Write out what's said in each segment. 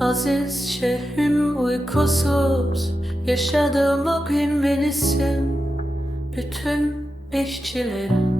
Aziz şehrim uykusuz Yaşadığımı bilmelisin Bütün işçilerin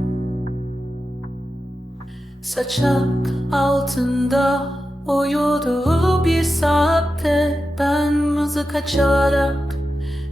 Saçak altında uyuduğu bir saatte Ben mızıka çalarak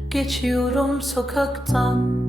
geçiyorum sokaktan.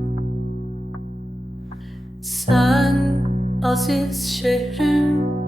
Sen aziz şehrim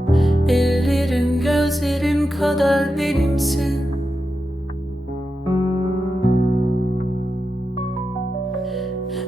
kadar benimsin.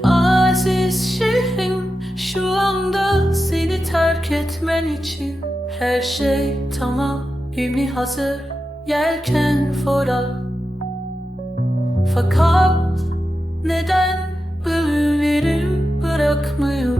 Aziz şehrim şu anda seni terk etmen için Her şey tamam. Gemi hazır yelken fora. Fakat neden bölülerim bırakmıyor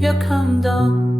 yakamdan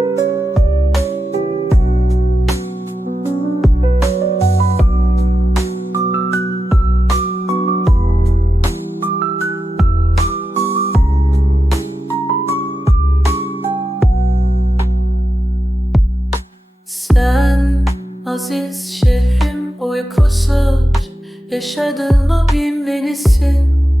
aziz şehrim uykusuz. Yaşadığımı bilmelisin.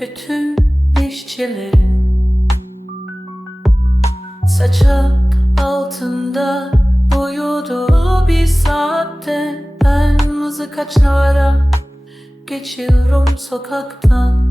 Bütün işçilerin. Saçak altında uyuduğu bir saatte. Ben mızıka çalarak geçiyorum sokaktan.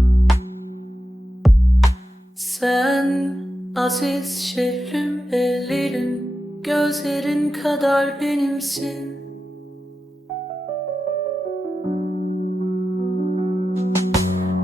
Sen aziz şehrim ellerin Gözlerin kadar benimsin.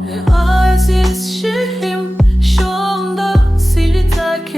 Ve aziz şehrim şu anda seni terk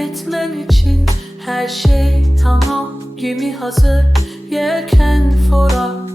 için Her şey tamam gemi hazır yelken fora